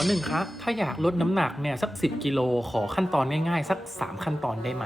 อหนึ่งครับถ้าอยากลดน้ำหนักเนี่ยสัก 10 กิโลขอขั้นตอนง่ายๆ สัก 3 ขั้นตอนได้ไหม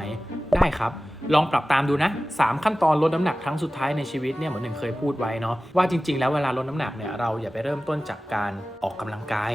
ได้ครับ ลองปรับตามดูนะ 3 ขั้นตอนลดน้ำหนักครั้งสุดท้ายในชีวิตเนี่ยหมอหนึ่งเคยพูดไว้เนาะว่าจริงๆ แล้วเวลาลดน้ำหนักเนี่ยเราอย่าไปเริ่มต้นจากการออกกำลังกาย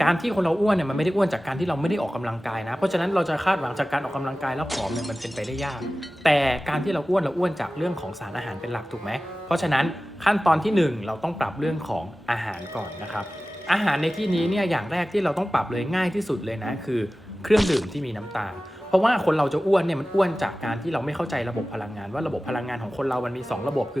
การที่คนเราอ้วนเนี่ยมันไม่ได้อ้วนจากการที่เราไม่ได้ออกกำลังกายนะ เพราะฉะนั้นเราจะคาดหวังจากการออกกำลังกายแล้วผอมเนี่ยมันเป็นไปได้ยาก แต่การที่เราอ้วนเราอ้วนจากเรื่องของสารอาหารเป็นหลักถูกไหมเพราะฉะนั้นขั้นตอนที่หนึ่งเราต้องปรับเรื่องของอาหารก่อนนะครับ อาหารในที่นี้เนี่ยอย่างแรกที่เราต้องปรับเลยง่ายที่สุดเลยนะคือเครื่องดื่มที่มีน้ำตาล ราะว่าคนเราจะอ้วนเนี่ยมันอ้วนจากการที่เราไม่เข้าใจระบบพลังงาน ว่าระบบพลังงานของคนเรามันมี 2 ระบบ คื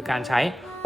อการใช้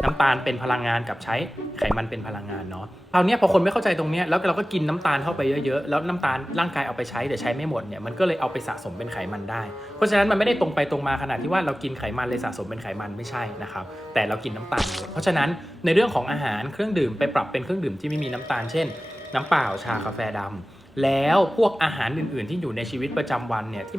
น้ำตาลเป็นพลังงานกับใช้ไขมันเป็นพลังงานเนาะคราวนี้พอคนไม่เข้าใจตรงนี้แล้วเราก็กินน้ำตาลเข้าไปเยอะๆแล้วน้ำตาลร่างกายเอาไปใช้แต่ใช้ไม่หมดเนี่ยมันก็เลยเอาไปสะสมเป็นไขมันได้ เพราะฉะนั้นมันไม่ได้ตรงไปตรงมาขนาดที่ว่าเรากินไขมันเลยสะสมเป็นไขมันไม่ใช่นะครับแต่เรากินน้ำตาลเยอะเพราะฉะนั้นในเรื่องของอาหารเครื่องดื่มไปปรับเป็นเครื่องดื่มที่ไม่มีน้ำตาลเช่น น้ำเปล่าชา กาแฟดำ แล้วพวกอาหารอื่น ๆ ที่อยู่ในชีวิตประจำวันเนี่ยที่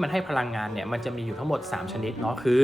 มันให้พลังงานเนี่ยมันจะมีอยู่ทั้งหมด 3 ชนิดเนาะคือ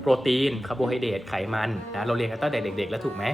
โปรตีนคาร์โบไฮเดรตไขมันนะเราเรียนกันตั้งแต่เด็ก ๆ แล้วถูกไหม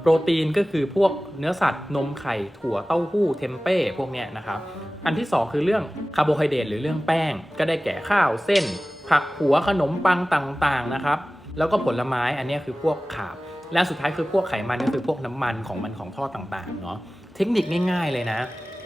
โปรตีนก็คือพวกเนื้อสัตว์นมไข่ถั่วเต้าหู้เทมเป้พวกเนี้ยนะครับอันที่ 2 คือเรื่องคาร์โบไฮเดรตหรือเรื่องแป้ง ก็ได้แก่ข้าวเส้น ผักหัวขนมปังต่าง ๆ นะครับแล้วก็ผลไม้อันนี้คือพวกขาบ และสุดท้ายคือพวกไขมันก็คือพวกน้ำมันของมันของทอดต่างๆเนาะเทคนิคง่ายๆเลยนะ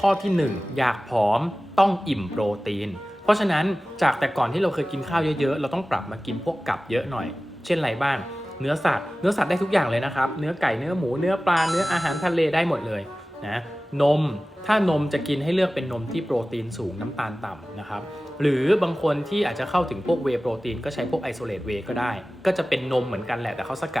ข้อที่ 1 อยากผอมต้องอิ่มโปรตีน เพราะฉะนั้นจากแต่ก่อนที่เราเคยกินข้าวเยอะๆ เราต้องปรับมากินพวกกับเยอะหน่อย เช่นไรบ้าง เนื้อสัตว์ เนื้อสัตว์ได้ทุกอย่างเลยนะครับ เนื้อไก่ เนื้อหมู เนื้อปลา เนื้ออาหารทะเลได้หมดเลยนะ นม ถ้านมจะกินให้เลือกเป็นนมที่โปรตีนสูงน้ำตาลต่ำนะครับ หรือบางคนที่อาจจะเข้าถึงพวกเวโปรตีนก็ใช้พวกไอโซเลตเวก็ได้ ก็จะเป็นนมเหมือนกันแหละแต่เขาสกั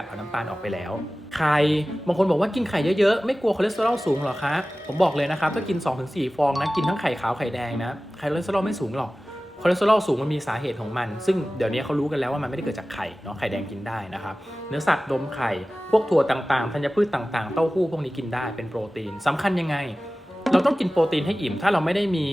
ดเอาน้ำตาลออกไปแล้ว ไข่บางคนบอกว่ากินไข่เยอะๆ ไม่กลัวคอเลสเตอรอลสูงหรอคะผมบอกเลยนะครับ ถ้ากิน 2-4 ฟองนะกินทั้งไข่ขาวไข่แดงนะไข่คอเลสเตอรอลไม่สูงหรอกคอเลสเตอรอลสูงมันมีสาเหตุของมัน ซึ่งเดี๋ยวนี้เขารู้กันแล้วว่ามันไม่ได้เกิดจากไข่เนาะไข่แดงกินได้นะครับ เนื้อสัตว์นมไข่ พวกถั่วต่างๆธัญพืชต่างๆ เต้าหู้พวกนี้กินได้เป็นโปรตีนสำคัญยังไง เราต้องกินโปรตีนให้อิ่ม ถ้าเราไม่ได้มี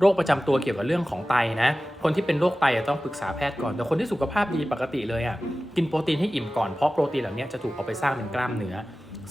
โรคประจำตัวเกี่ยวกับเรื่องของไตนะ คนที่เป็นโรคไตอะต้องปรึกษาแพทย์ก่อน แต่คนที่สุขภาพดีปกติเลยอะ กินโปรตีนให้อิ่มก่อน เพราะโปรตีนเหล่านี้จะถูกเอาไปสร้างเป็นกล้ามเนื้อ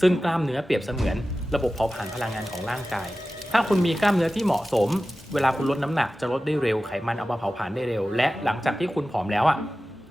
ซึ่งกล้ามเนื้อเปรียบเสมือน ระบบเผาผลาญพลังงานของร่างกาย ถ้าคุณมีกล้ามเนื้อที่เหมาะสม เวลาคุณลดน้ำหนักจะลดได้เร็ว ไขมันเอามาเผาผลาญได้เร็ว และหลังจากที่คุณผอมแล้วอะ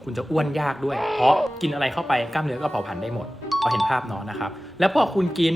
คุณจะอ้วนยากด้วย เพราะกินอะไรเข้าไปกล้ามเนื้อก็เผาผลาญได้หมดพอเห็นภาพเนาะนะครับ แล้วพอคุณกิน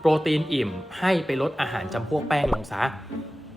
โปรตีนอิ่มให้ไปลดอาหารจำพวกแป้งลงซะ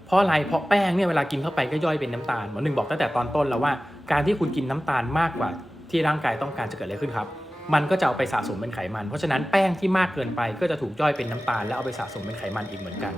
เพราะอะไรเพราะแป้งเนี่ยเวลากินเข้าไปก็ย่อยเป็นน้ำตาลหมอหนึ่งบอกตั้งแต่ตอนต้นแล้วว่าการที่คุณกินน้ำตาลมากกว่าที่ร่างกายต้องการจะเกิดอะไรขึ้นครับ มันก็จะเอาไปสะสมเป็นไขมัน เพราะฉะนั้นแป้งที่มากเกินไปก็จะถูกย่อยเป็นน้ำตาล แล้วเอาไปสะสมเป็นไขมันอีกเหมือนกัน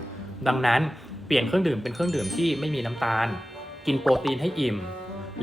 ดังนั้นเปลี่ยนเครื่องดื่มเป็นเครื่องดื่มที่ไม่มีน้ำตาล กินโปรตีนให้อิ่ม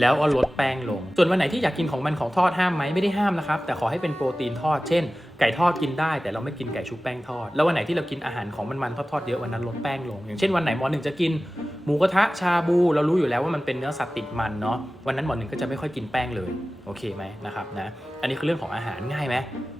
แล้วก็ลดแป้งลง ส่วนวันไหนที่อยากกินของมันของทอดห้ามไหมไม่ได้ห้ามนะครับแต่ขอให้เป็นโปรตีนทอดเช่นไก่ทอดกินได้แต่เราไม่กินไก่ชุบแป้งทอด แล้ววันไหนที่เรากินอาหารของมันๆทอดๆเยอะวันนั้นลดแป้งลง อย่างเช่นวันไหนหมอหนึ่งจะกินหมูกระทะชาบูเรารู้อยู่แล้วว่ามันเป็นเนื้อสัตว์ติดมันเนาะวันนั้นหมอหนึ่งก็จะไม่ค่อยกินแป้งเลยโอเคไหมนะครับนะอันนี้คือเรื่องของอาหารง่ายไหม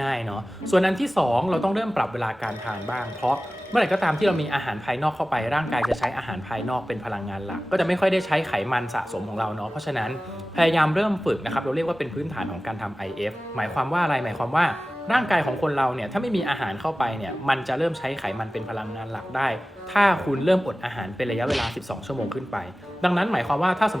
ง่ายเนาะส่วนอันที่สองเราต้องเริ่มปรับเวลาการทานบ้าง เพราะ มื่อไหร่ก็ตามที่เรามีอาหารภายนอกเข้าไปร่างกายจะใช้อาหารภายนอกเป็นพลังงานหลัก ก็จะไม่ค่อยได้ใช้ไขมันสะสมของเราเนาะเพราะฉะนั้นพยายามเริ่มฝึกนะครับเราเรียกว่าเป็นพื้นฐานของการทำ IF หมายความว่าอะไรหมายความว่าร่างกายของคนเราเนี่ยถ้าไม่มีอาหารเข้าไปเนี่ยมันจะเริ่มใช้ไขมันเป็นพลังงานหลักได้ ถ้าคุณเริ่มอดอาหารเป็นระยะเวลา 12 ชั่วโมงขึ้นไป ดังนั้นหมายความว่าถ้าสม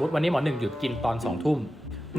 มติวันนี้หมอหนึ่งหยุดกินตอน 2 ทุ่ม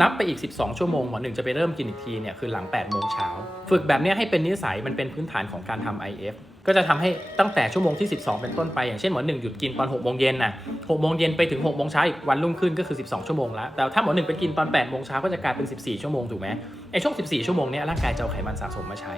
นับไปอีก 12 ชั่วโมงหมอหนึ่งจะไปเริ่มกินอีกทีเนี่ยคือหลัง 8 โมงเช้า ฝึกแบบนี้ให้เป็นนิสัยมันเป็นพื้นฐานของการทำ IF ก็จะทำให้ตั้งแต่ชั่วโมงที่ 12 เป็นต้นไป อย่างเช่นหมอหนึ่งหยุดกินตอน6โมงเย็นน่ะ6โมงเย็นไปถึง6โมงเช้าอีกวันรุ่งขึ้นก็คือ 12 ชั่วโมงแล้ว แต่ถ้าหมอหนึ่งไปกินตอน8โมงเช้าก็จะกลายเป็น 14 ชั่วโมงถูกไหมไอช่วง 14 ชั่วโมงนี้ร่างกายจะเอาไขมันสะสมมาใช้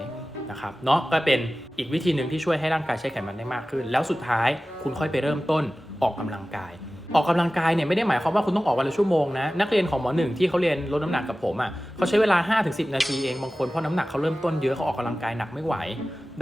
นะครับเนาะก็เป็นอีกวิธีหนึ่งที่ช่วยให้ร่างกายใช้ไขมันได้มากขึ้น แล้วสุดท้ายคุณค่อยไปเริ่มต้นออกกำลังกาย ออกกำลังกายเนี่ยไม่ได้หมายความว่าคุณต้องออกวันละชั่วโมงนะนักเรียนของหมอหนึ่งที่เขาเรียนลดน้ำหนักกับผมอะเขาใช้เวลา 5-10 นาทีเองบางคนเพราะน้ำหนักเขาเริ่มต้นเยอะเขาออกกำลังกายหนักไม่ไหว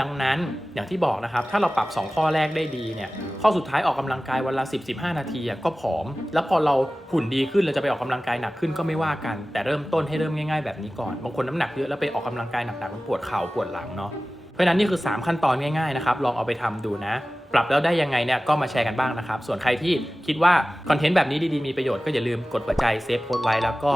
ดังนั้นอย่างที่บอกนะครับถ้าเราปรับ 2 ข้อแรกได้ดีเนี่ยข้อสุดท้ายออกกำลังกายวันละ 10-15 นาทีอะก็ผอม แล้วพอเราหุ่นดีขึ้นเราจะไปออกกำลังกายหนักขึ้นก็ไม่ว่ากัน แต่เริ่มต้นให้เริ่มง่ายๆ แบบนี้ก่อนบางคนน้ำหนักเยอะแล้วไปออกกำลังกายหนักๆมันปวดเข่าปวดหลังเนาะเพราะฉะนั้นนี่คือ 3 ขั้นตอนง่ายๆนะครับลองเอาไปทำดูนะ ปรับแล้วได้ยังไงเนี่ยก็มาแชร์กันบ้างนะครับ ส่วนใครที่คิดว่าคอนเทนต์แบบนี้ดีๆมีประโยชน์ก็อย่าลืมกดหัวใจเซฟโพสต์ไว้แล้วก็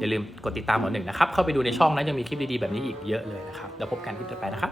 อย่าลืมกดติดตามหมอหนึ่งนะครับเข้าไปดูในช่องนะยังมีคลิปดีๆแบบนี้อีกเยอะเลยนะครับแล้วพบกันคลิปต่อไปนะครับ